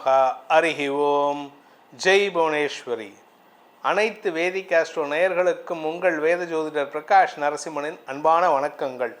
நமக அரிஹி ஓம் ஜெய் புவனேஸ்வரி. அனைத்து வேதிக் ஆஸ்ட்ரோ நேயர்களுக்கும் உங்கள் வேத ஜோதிடர் பிரகாஷ் நரசிம்மனின் அன்பான வணக்கங்கள்.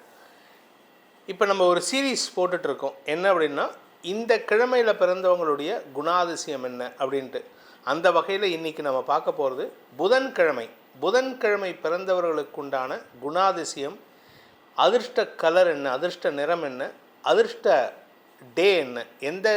இப்போ நம்ம ஒரு சீரீஸ் போட்டுட்ருக்கோம். என்ன அப்படின்னா இந்த கிழமையில் பிறந்தவங்களுடைய குணாதிசயம் என்ன அப்படின்ட்டு. அந்த வகையில் இன்றைக்கி நம்ம பார்க்க போகிறது புதன்கிழமை. புதன்கிழமை பிறந்தவர்களுக்குண்டான குணாதிசயம் அதிர்ஷ்ட கலர் என்ன அதிர்ஷ்ட நிறம் என்ன அதிர்ஷ்ட டே என்ன எந்த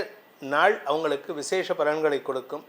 நாள் அவங்களுக்கு விசேஷ பலன்களை கொடுக்கும்.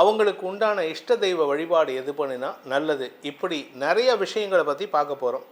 அவங்களுக்கு உண்டான இஷ்ட தெய்வ வழிபாடு எது பண்ணினா நல்லது. இப்படி நிறைய விஷயங்களை பற்றி பார்க்க போகிறோம்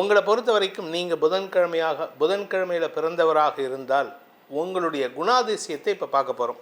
உங்களை பொறுத்த வரைக்கும் நீங்கள் புதன்கிழமையாக புதன்கிழமையில் பிறந்தவராக இருந்தால் உங்களுடைய குணாதிசயத்தை இப்போ பார்க்க போகிறோம்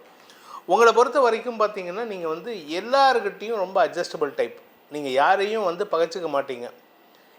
உங்களை பொறுத்த வரைக்கும் பார்த்தீங்கன்னா நீங்கள் வந்து எல்லாருக்கிட்டேயும் ரொம்ப அட்ஜஸ்டபிள் டைப் நீங்கள் யாரையும் வந்து பகைச்சிக்க மாட்டீங்க.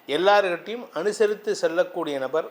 எல்லாருக்கிட்டையும் அனுசரித்து செல்லக்கூடிய நபர்.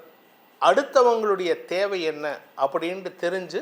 அடுத்தவங்களுடைய தேவை என்ன அப்படின்ட்டு தெரிஞ்சு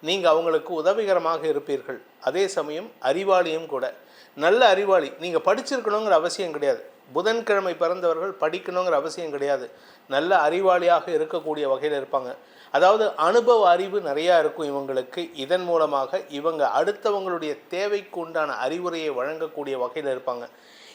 நீங்கள் அவங்களுக்கு உதவிகரமாக இருப்பீர்கள். அதே சமயம் அறிவாளியும் கூட. நல்ல அறிவாளி. நீங்கள் படிச்சிருக்கணுங்கிற அவசியம் கிடையாது. புதன்கிழமை பிறந்தவர்கள் படிக்கணுங்கிற அவசியம் கிடையாது. நல்ல அறிவாளியாக இருக்கக்கூடிய வகையில் இருப்பாங்க. அதாவது அனுபவ அறிவு நிறையா இருக்கும் இவங்களுக்கு. இதன் மூலமாக இவங்க அடுத்தவங்களுடைய தேவைக்கு உண்டான அறிவுரையை வழங்கக்கூடிய வகையில் இருப்பாங்க.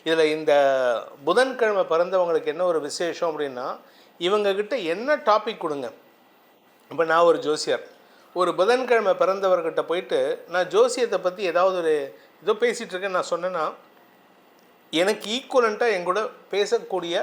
இதில் இந்த புதன்கிழமை பிறந்தவங்களுக்கு என்ன ஒரு விசேஷம் அப்படின்னா இவங்கக்கிட்ட என்ன டாபிக் கொடுங்க. இப்போ நான் ஒரு ஜோசியர். ஒரு புதன்கிழமை பிறந்தவர்கிட்ட போயிட்டு நான் ஜோசியத்தை பற்றி ஏதாவது ஒரு ஏதோ பேசிகிட்ருக்கேன் நான் சொன்னேன்னா எனக்கு ஈக்குவலண்ட்டாக எங்கூட பேசக்கூடிய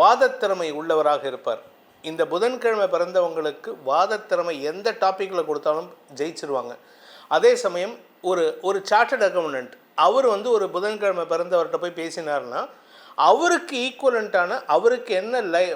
வாதத்திறமை உள்ளவராக இருப்பார். இந்த புதன்கிழமை பிறந்தவங்களுக்கு வாதத்திறமை எந்த டாப்பிக்கில் கொடுத்தாலும் ஜெயிச்சிருவாங்க. அதே சமயம் ஒரு ஒரு சார்ட்டர்ட் அக்கௌண்டன்ட் அவர் வந்து ஒரு புதன்கிழமை பிறந்தவர்கிட்ட போய் பேசினார்னா அவருக்கு ஈக்குவலண்ட்டான அவருக்கு என்ன லை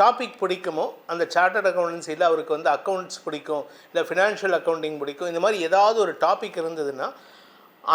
டாபிக் பிடிக்குமோ அந்த சார்ட்டர்ட் அக்கௌண்டன்சியில் அவருக்கு வந்து அக்கௌண்ட்ஸ் பிடிக்கும் இல்லை ஃபினான்ஷியல் அக்கௌண்டிங் பிடிக்கும் இந்த மாதிரி ஏதாவது ஒரு டாபிக் இருந்ததுன்னா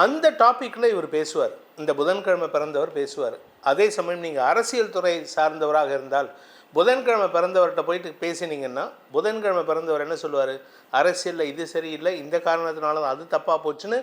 அந்த டாப்பிக்கில் இவர் பேசுவார். இந்த புதன்கிழமை பிறந்தவர் பேசுவார். அதே சமயம் நீங்கள் அரசியல் துறை சார்ந்தவராக இருந்தால் புதன்கிழமை பிறந்தவர்கிட்ட போயிட்டு பேசினீங்கன்னா புதன்கிழமை பிறந்தவர் என்ன சொல்லுவார்? அரசியலில் இது சரியில்லை இந்த காரணத்தினால தான் அது தப்பாக போச்சுன்னு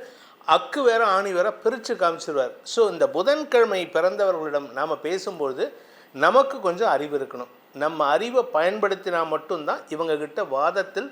அக்கு வேற ஆணி வேற பிரித்து காமிச்சிருவார். ஸோ இந்த புதன்கிழமை பிறந்தவர்களிடம் நாம் பேசும்பொழுது நமக்கு கொஞ்சம் அறிவு இருக்கணும். நம்ம அறிவை பயன்படுத்தினா மட்டும்தான் இவங்கக்கிட்ட வாதத்தில்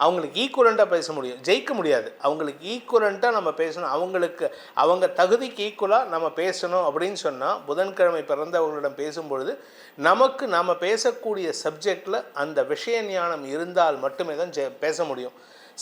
அவங்களுக்கு ஈக்குவலண்ட்டாக பேச முடியும். ஜெயிக்க முடியாது. அவங்களுக்கு ஈக்குவலண்ட்டாக நம்ம பேசணும். அவங்களுக்கு அவங்க தகுதிக்கு ஈக்குவலாக நம்ம பேசணும் அப்படின்னு சொன்னால் புதன்கிழமை பிறந்தவர்களிடம் பேசும்பொழுது நமக்கு நாம் பேசக்கூடிய சப்ஜெக்டில் அந்த விஷய ஞானம் இருந்தால் மட்டுமே தான் ஜெ பேச முடியும்.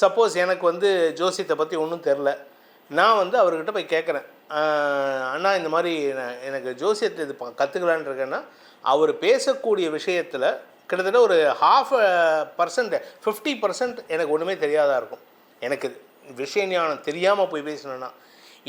சப்போஸ் எனக்கு வந்து ஜோசியத்தை பற்றி ஒன்றும் தெரில நான் வந்து அவர்கிட்ட போய் கேட்குறேன் அண்ணா இந்த மாதிரி எனக்கு ஜோசியத்தை இது கற்றுக்கலான் இருக்கேன்னா அவர் பேசக்கூடிய விஷயத்தில் கிட்டத்தட்ட ஒரு ஹாஃப் பர்சன்ட் ஃபிஃப்டி பர்சன்ட் எனக்கு ஒன்றுமே தெரியாதா இருக்கும். எனக்கு விஷய ஞானம் தெரியாமல் போய் பேசினேன்னா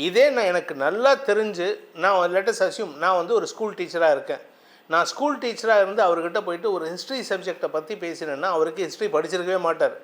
இதே நான் எனக்கு நல்லா தெரிஞ்சு நான் லெட்டஸ் அசியூம் நான் வந்து ஒரு ஸ்கூல் டீச்சராக இருக்கேன். நான் ஸ்கூல் டீச்சராக இருந்து அவர்கிட்ட போயிட்டு ஒரு ஹிஸ்ட்ரி சப்ஜெக்டை பற்றி பேசினேன்னா அவருக்கு ஹிஸ்ட்ரி படிச்சிருக்கவே மாட்டார்.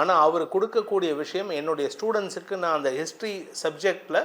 ஆனால் அவர் கொடுக்கக்கூடிய விஷயம் என்னுடைய ஸ்டூடெண்ட்ஸுக்கு நான் அந்த ஹிஸ்ட்ரி சப்ஜெக்டில்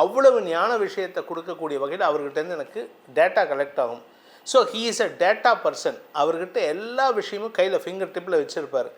அவ்வளவு ஞான விஷயத்தை கொடுக்கக்கூடிய வகையில் அவர்கிட்டேருந்து எனக்கு டேட்டா கலெக்ட் ஆகும். So he is a data person அவர்கிட்ட எல்லா விஷயமும் கையில் ஃபிங்கர் டிப்பில் வச்சுருப்பார்.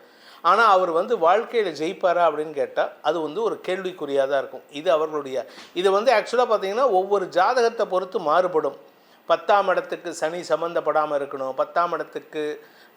ஆனால் அவர் வந்து வாழ்க்கையில் ஜெயிப்பாரா அப்படின்னு கேட்டால் அது வந்து ஒரு கேள்விக்குறியாக தான் இருக்கும். இது அவர்களுடைய இது வந்து ஆக்சுவலாக பார்த்தீங்கன்னா ஒவ்வொரு ஜாதகத்தை பொறுத்து மாறுபடும். பத்தாம் இடத்துக்கு சனி சம்மந்தப்படாமல் இருக்கணும். பத்தாம் இடத்துக்கு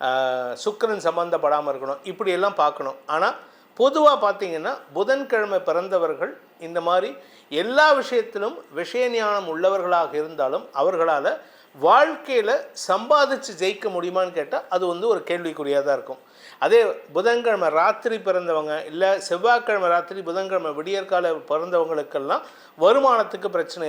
சுக்கரன் சுக்கிரன் சம்மந்தப்படாமல் இருக்கணும். இப்படியெல்லாம் பார்க்கணும். ஆனால் பொதுவாக பார்த்தீங்கன்னா புதன்கிழமை பிறந்தவர்கள் இந்த மாதிரி எல்லா விஷயத்திலும் விஷய ஞானம் உள்ளவர்களாக இருந்தாலும் அவர்களால் வாழ்க்கையில் சம்பாதிச்சு ஜெயிக்க முடியுமான்னு கேட்டால் அது வந்து ஒரு கேள்விக்குறியாக தான் இருக்கும். அதே புதன்கிழமை ராத்திரி பிறந்தவங்க இல்லை செவ்வாய்க்கிழமை ராத்திரி புதன்கிழமை விடியற்கால பிறந்தவங்களுக்கெல்லாம் வருமானத்துக்கு பிரச்சனை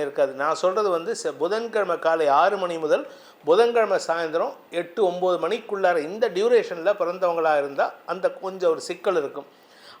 இருக்காது. நான் சொல்கிறது வந்து செ- புதன்கிழமை காலை ஆறு மணி முதல் புதன்கிழமை சாயந்தரம் எட்டு ஒம்பது மணிக்குள்ளார இந்த டியூரேஷனில் பிறந்தவங்களாக இருந்தால் அந்த கொஞ்சம் ஒரு சிக்கல் இருக்கும்.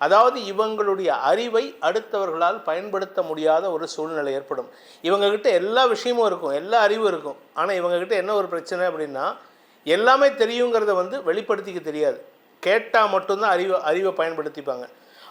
அதாவது இவங்களுடைய அறிவை அடுத்தவர்களால் பயன்படுத்த முடியாத ஒரு சூழ்நிலை ஏற்படும். இவங்கக்கிட்ட எல்லா விஷயமும் இருக்கும் எல்லா அறிவும் இருக்கும். ஆனால் இவங்கக்கிட்ட என்ன ஒரு பிரச்சனை அப்படின்னா எல்லாமே தெரியுங்கிறத வந்து வெளிப்படுத்திக்க தெரியாது. கேட்டால் மட்டும்தான் அறிவை அறிவை பயன்படுத்திப்பாங்க.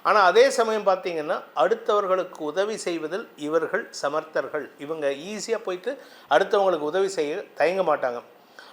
ஆனால் அதே சமயம் பார்த்தீங்கன்னா அடுத்தவர்களுக்கு உதவி செய்வதில் இவர்கள் சமர்த்தர்கள். இவங்க ஈஸியாக போயிட்டு அடுத்தவங்களுக்கு உதவி செய்ய தயங்க மாட்டாங்க.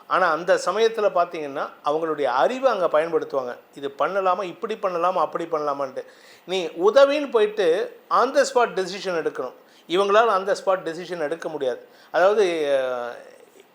ஆனால் அந்த சமயத்தில் பார்த்தீங்கன்னா அவங்களுடைய அறிவை அங்கே பயன்படுத்துவாங்க. இது பண்ணலாமா? இப்படி பண்ணலாமா? அப்படி பண்ணலாமான்ட்டு. நீ உதவின்னு போயிட்டு ஆன் த ஸ்பாட் டெசிஷன் எடுக்கணும். இவங்களால் அந்த ஸ்பாட் டெசிஷன் எடுக்க முடியாது. அதாவது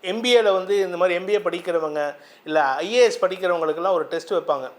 எம்பிஏல வந்து இந்த மாதிரி எம்பிஏ படிக்கிறவங்க இல்லை ஐஏஎஸ் படிக்கிறவங்களுக்கெல்லாம் ஒரு டெஸ்ட் வைப்பாங்க.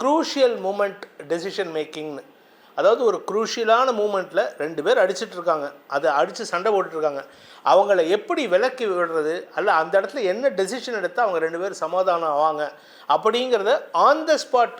க்ரூஷியல் மூமெண்ட் டெசிஷன் மேக்கிங்னு அதாவது ஒரு குரூஷியலான மூமெண்ட்டில் ரெண்டு பேர் அடிச்சிட்ருக்காங்க அதை அடித்து சண்டை போட்டுட்டுருக்காங்க. அவங்கள எப்படி விலக்கி விடுறது? அல்ல அந்த இடத்துல என்ன டெசிஷன் எடுத்தால் அவங்க ரெண்டு பேரும் சமாதானம் ஆவாங்க? அப்படிங்கிறத ஆன் த ஸ்பாட்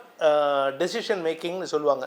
டெசிஷன் மேக்கிங்னு சொல்லுவாங்க.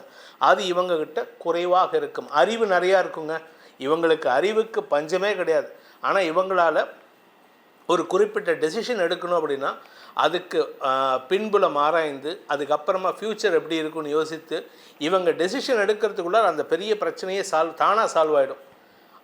அது இவங்கக்கிட்ட குறைவாக இருக்கும். அறிவு நிறையா இருக்குங்க. இவங்களுக்கு அறிவுக்கு பஞ்சமே கிடையாது. ஆனால் இவங்களால ஒரு குறிப்பிட்ட டெசிஷன் எடுக்கணும் அப்படின்னா அதுக்கு பின்புலம் ஆராய்ந்து அதுக்கப்புறமா ஃப்யூச்சர் எப்படி இருக்குன்னு யோசித்து இவங்க டெசிஷன் எடுக்கிறதுக்குள்ள அந்த பெரிய பிரச்சனையே சால்வ் தானாக சால்வ் ஆகிடும்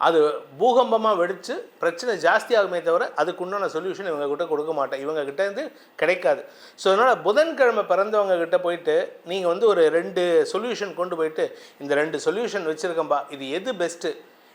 அது பூகம்பமாக வெடித்து பிரச்சனை ஜாஸ்தியாகுமே தவிர அதுக்கு உண்டான சொல்யூஷன் இவங்கக்கிட்ட கொடுக்க மாட்டேன். இவங்கக்கிட்ட இருந்து கிடைக்காது. ஸோ அதனால் புதன்கிழமை பிறந்தவங்க கிட்ட போயிட்டு நீங்கள் வந்து ஒரு ரெண்டு சொல்யூஷன் கொண்டு போயிட்டு இந்த ரெண்டு சொல்யூஷன் வச்சுருக்கம்பா இது எது பெஸ்ட்டு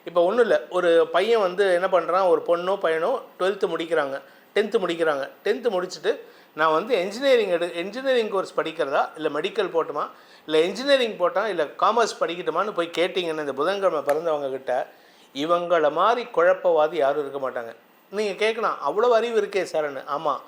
இப்போ ஒன்றும் இல்லை. ஒரு பையன் வந்து என்ன பண்ணுறான் ஒரு பொண்ணோ பையனோ டுவெல்த்து முடிக்கிறாங்க. டென்த்து முடிக்கிறாங்க. டென்த்து முடிச்சுட்டு நான் வந்து என்ஜினியரிங் எடு என்ஜினியரிங் கோர்ஸ் படிக்கிறதா? இல்லை மெடிக்கல் போட்டுமா? இல்லை என்ஜினியரிங் போட்டால் இல்லை காமர்ஸ் படிக்கட்டுமான்னு போய் கேட்டிங்கன்னு இந்த புதன்கிழமை பிறந்தவங்க கிட்ட இவங்கள மாதிரி குழப்பவாதி யாரும் இருக்க மாட்டாங்க. நீங்கள் கேட்கலாம். அவ்வளோ அறிவு இருக்கே சார்னு ஆமாம்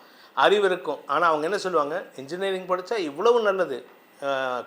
அறிவு இருக்கும். ஆனால் அவங்க என்ன சொல்லுவாங்க? இன்ஜினியரிங் படித்தா இவ்வளவு நல்லது.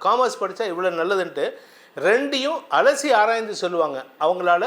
காமர்ஸ் படித்தா இவ்வளோ நல்லதுன்ட்டு ரெண்டையும் அலசி ஆராய்ந்து சொல்லுவாங்க. அவங்களால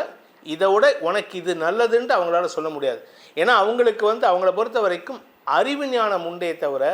இதை விட உனக்கு இது நல்லதுன்ட்டு அவங்களால சொல்ல முடியாது. ஏன்னா அவங்களுக்கு வந்து அவங்கள பொறுத்த வரைக்கும் அறிவு ஞானம் உண்டே தவிர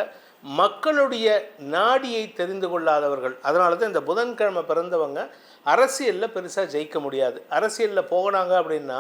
மக்களுடைய நாடியை தெரிந்து கொள்ளாதவர்கள். அதனால தான் இந்த புதன்கிழமை பிறந்தவங்க அரசியலில் பெருசாக ஜெயிக்க முடியாது. அரசியலில் போனாங்க அப்படின்னா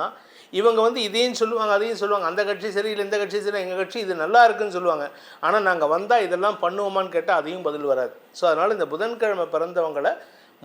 இவங்க வந்து இதையும் சொல்லுவாங்க அதையும் சொல்லுவாங்க. அந்த கட்சி சரி இல்லை இந்த கட்சி சரி எங்கள் கட்சி இது நல்லா இருக்குன்னு சொல்லுவாங்க. ஆனால் நாங்கள் வந்தால் இதெல்லாம் பண்ணுவோமான்னு கேட்டால் அதையும் பதில் வராது. ஸோ அதனால் இந்த புதன்கிழமை பிறந்தவங்களை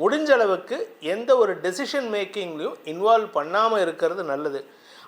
முடிஞ்ச அளவுக்கு எந்த ஒரு டெசிஷன் மேக்கிங்லையும் இன்வால்வ் பண்ணாமல் இருக்கிறது நல்லது.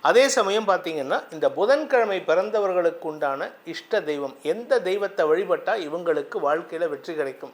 அதே சமயம் பார்த்தீங்கன்னா இந்த புதன்கிழமை பிறந்தவர்களுக்கு உண்டான இஷ்ட தெய்வம் எந்த தெய்வத்தை வழிபட்டால் இவங்களுக்கு வாழ்க்கையில் வெற்றி கிடைக்கும்?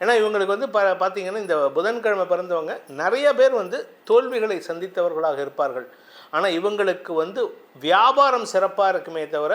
ஏன்னா இவங்களுக்கு வந்து ப பார்த்தீங்கன்னா இந்த புதன்கிழமை பிறந்தவங்க நிறைய பேர் வந்து தோல்விகளை சந்தித்தவர்களாக இருப்பார்கள். ஆனால் இவங்களுக்கு வந்து வியாபாரம் சிறப்பாக இருக்குமே தவிர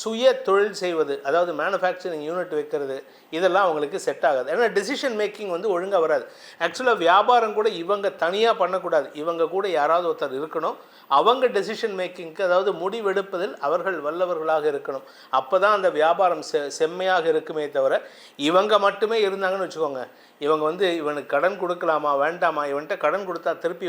சுய தொழில் செய்வது அதாவது மேனுஃபேக்சரிங் யூனிட் வைக்கிறது இதெல்லாம் அவங்களுக்கு செட் ஆகாது. ஏன்னா டெசிஷன் மேக்கிங் வந்து ஒழுங்காக வராது. ஆக்சுவலாக வியாபாரம் கூட இவங்க தனியாக பண்ணக்கூடாது. இவங்க கூட யாராவது ஒருத்தர் இருக்கணும். அவங்க டெசிஷன் மேக்கிங்க்கு அதாவது முடிவெடுப்பதில் அவர்கள் வல்லவர்களாக இருக்கணும். அப்போ தான் அந்த வியாபாரம் செ செம்மையாக இருக்குமே தவிர இவங்க மட்டுமே இருந்தாங்கன்னு வச்சுக்கோங்க. இவங்க வந்து இவனுக்கு கடன் கொடுக்கலாமா வேண்டாமா இவன்கிட்ட கடன் கொடுத்தா திருப்பி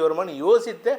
வருமான்னு யோசித்து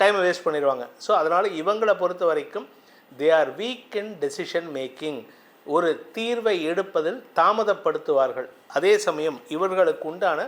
டைமை வேஸ்ட் பண்ணிடுவாங்க. ஸோ அதனால் இவங்களை பொறுத்த வரைக்கும் they are weak in decision making ஒரு தீர்வை எடுப்பதில் தாமதப்படுத்துவார்கள். அதே சமயம் இவர்களுக்கு உண்டான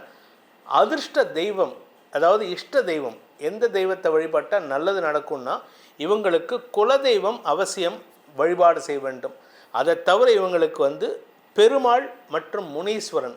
அதிர்ஷ்ட தெய்வம் அதாவது இஷ்ட தெய்வம் எந்த தெய்வத்தை வழிபட்டால் நல்லது நடக்கும்னா இவங்களுக்கு குலதெய்வம் அவசியம் வழிபாடு செய்ய வேண்டும். அதை தவிர இவங்களுக்கு வந்து பெருமாள் மற்றும் முனீஸ்வரன்.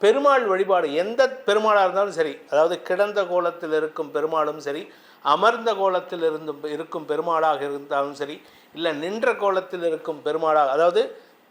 பெருமாள் வழிபாடு எந்த பெருமாளாக இருந்தாலும் சரி அதாவது கிடந்த கோலத்தில் இருக்கும் பெருமாளும் சரி அமர்ந்த கோலத்தில் இருந்து இருக்கும் பெருமாளாக இருந்தாலும் சரி இல்லை நின்ற கோலத்தில் இருக்கும் பெருமாளாக அதாவது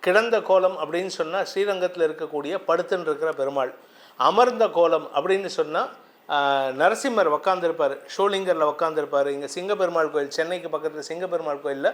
கிடந்த கோலம் அப்படின்னு சொன்னால் ஸ்ரீரங்கத்தில் இருக்கக்கூடிய படுத்துன்னு இருக்கிற பெருமாள். அமர்ந்த கோலம் அப்படின்னு சொன்னால் நரசிம்மர் உக்காந்துருப்பார் ஷோலிங்கரில் உக்காந்துருப்பார். இங்கே சிங்கப்பெருமாள் கோயில் சென்னைக்கு பக்கத்தில் சிங்கப்பெருமாள் கோயிலில்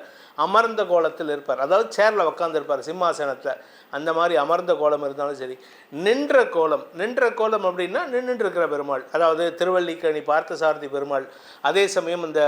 அமர்ந்த கோலத்தில் இருப்பார். அதாவது சேரில் உக்காந்துருப்பார் சிம்மாசனத்தில். அந்த மாதிரி அமர்ந்த கோலம் இருந்தாலும் சரி நின்ற கோலம் நின்ற கோலம் அப்படின்னா நின்றுட்டு இருக்கிற பெருமாள். அதாவது திருவல்லிக்கணி பார்த்தசாரதி பெருமாள். அதே சமயம் இந்த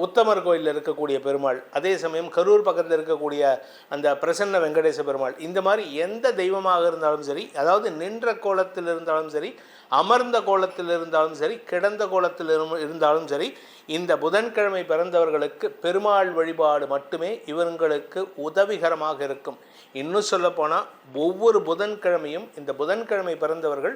உத்தமர் கோயிலில் இருக்கக்கூடிய பெருமாள் அதே சமயம் கரூர் பக்கத்தில் இருக்கக்கூடிய அந்த பிரசன்ன வெங்கடேச பெருமாள் இந்த மாதிரி எந்த தெய்வமாக இருந்தாலும் சரி அதாவது நின்ற கோலத்தில் இருந்தாலும் சரி அமர்ந்த கோலத்தில் இருந்தாலும் சரி கிடந்த கோலத்தில் இரு- இருந்தாலும் சரி இந்த புதன்கிழமை பிறந்தவர்களுக்கு பெருமாள் வழிபாடு மட்டுமே இவங்களுக்கு உதவிகரமாக இருக்கும். இன்னும் சொல்லப்போனால் ஒவ்வொரு புதன்கிழமையும் இந்த புதன்கிழமை பிறந்தவர்கள்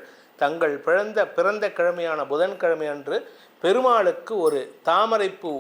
தங்கள் பிறந்த பிறந்த கிழமையான புதன்கிழமை அன்று பெருமாளுக்கு ஒரு தாமரைப்பூ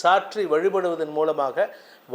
சாற்றி வழிபடுவதன் மூலமாக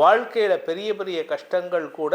வாழ்க்கையில் பெரிய பெரிய கஷ்டங்கள் கூட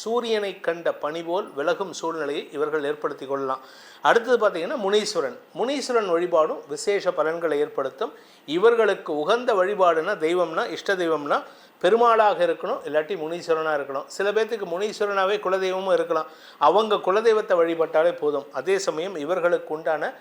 சூரியனை கண்ட பணிபோல் விலகும் சூழ்நிலையை இவர்கள் ஏற்படுத்தி கொள்ளலாம். அடுத்தது பார்த்தீங்கன்னா முனீஸ்வரன். முனீஸ்வரன் வழிபாடும் விசேஷ பலன்களை ஏற்படுத்தும். இவர்களுக்கு உகந்த வழிபாடுனா தெய்வம்னா இஷ்ட தெய்வம்னா பெருமாளாக இருக்கணும் இல்லாட்டி முனீஸ்வரனாக இருக்கணும். சில பேர்த்துக்கு முனீஸ்வரனாகவே குலதெய்வமும் இருக்கலாம். அவங்க குலதெய்வத்தை வழிபட்டாலே போதும். அதே சமயம் இவர்களுக்கு உண்டான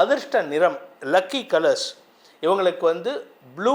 அதிர்ஷ்ட நிறம் லக்கி கலர்ஸ் இவங்களுக்கு வந்து ப்ளூ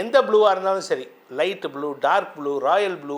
எந்த ப்ளூவாக இருந்தாலும் சரி light blue dark blue royal blue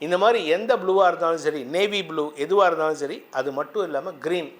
இந்த மாதிரி எந்த ப்ளூவாக இருந்தாலும் சரி நேவி ப்ளூ எதுவாக இருந்தாலும் சரி அது மட்டும் இல்லாமல் க்ரீன்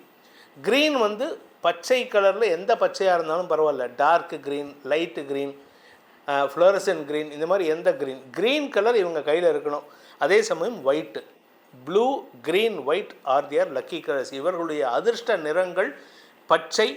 க்ரீன் வந்து பச்சை கலரில் எந்த பச்சையாக இருந்தாலும் பரவாயில்ல. Dark green light green fluorescent green இந்த மாதிரி எந்த க்ரீன் க்ரீன் கலர் இவங்க கையில் இருக்கணும். அதே சமயம் white blue green white are their lucky colours இவர்களுடைய அதிர்ஷ்ட நிறங்கள் பச்சை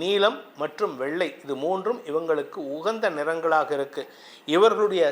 நீலம் மற்றும் வெள்ளை. இது மூன்றும் இவங்களுக்கு உகந்த நிறங்களாக இருக்குது இவர்களுடைய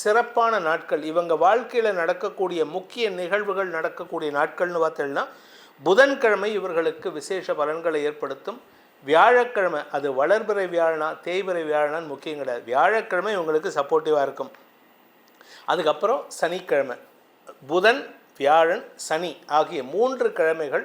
சிறப்பான நாட்கள் இவங்க வாழ்க்கையில் நடக்கக்கூடிய முக்கிய நிகழ்வுகள் நடக்கக்கூடிய நாட்கள்னு பார்த்தோம்னா புதன்கிழமை இவர்களுக்கு விசேஷ பலன்களை ஏற்படுத்தும். வியாழக்கிழமை அது வளர்பிறை வியாழனா தேய்பிறை வியாழனான்னு முக்கியம் கிடையாது. வியாழக்கிழமை இவங்களுக்கு சப்போர்ட்டிவாக இருக்கும். அதுக்கப்புறம் சனிக்கிழமை புதன் வியாழன் சனி ஆகிய மூன்று கிழமைகள்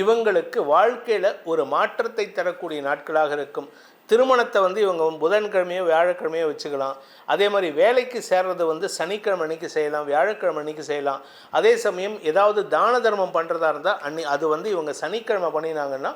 இவங்களுக்கு வாழ்க்கையில் ஒரு மாற்றத்தை தரக்கூடிய நாட்களாக இருக்கும். திருமணத்தை வந்து இவங்க புதன்கிழமையோ வியாழக்கிழமையோ வச்சுக்கலாம். அதே மாதிரி வேலைக்கு சேர்றது வந்து சனிக்கிழமை அன்னைக்கு செய்யலாம் வியாழக்கிழமை அன்னைக்கு செய்யலாம். அதே சமயம் ஏதாவது தான தர்மம் பண்ணுறதா இருந்தால் அன்னி அது வந்து இவங்க சனிக்கிழமை பண்ணினாங்கன்னா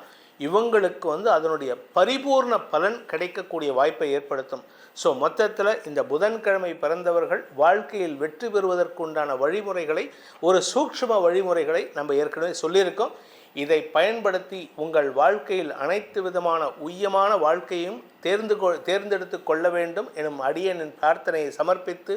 இவங்களுக்கு வந்து அதனுடைய பரிபூர்ண பலன் கிடைக்கக்கூடிய வாய்ப்பை ஏற்படுத்தும். ஸோ மொத்தத்தில் இந்த புதன்கிழமை பிறந்தவர்கள் வாழ்க்கையில் வெற்றி பெறுவதற்குண்டான வழிமுறைகளை ஒரு சூக்ஷ்ம வழிமுறைகளை நம்ம ஏற்கனவே சொல்லியிருக்கோம். இதை பயன்படுத்தி உங்கள் வாழ்க்கையில் அனைத்து விதமான உய்யமான வாழ்க்கையும் தேர்ந்து கொ தேர்ந்தெடுத்து கொள்ள வேண்டும் எனும் அடியனின் பிரார்த்தனையை சமர்ப்பித்து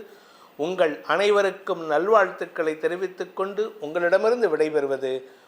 உங்கள் அனைவருக்கும் நல்வாழ்த்துக்களை தெரிவித்துக்கொண்டு உங்களிடமிருந்து விடைபெறுவது